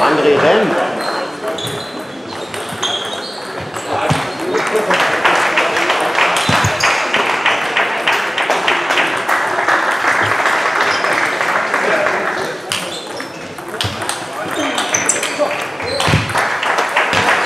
André rennt.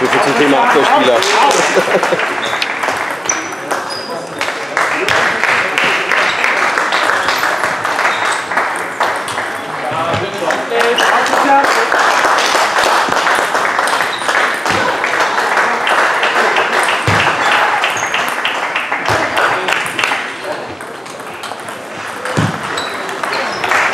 So viel zum Thema Abwehrspieler.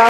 Auf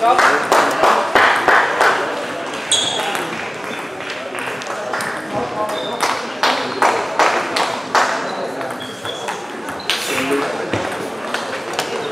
kalk.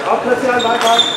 Kalk Kasiyer, bay bay.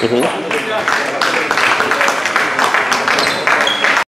Mm-hmm.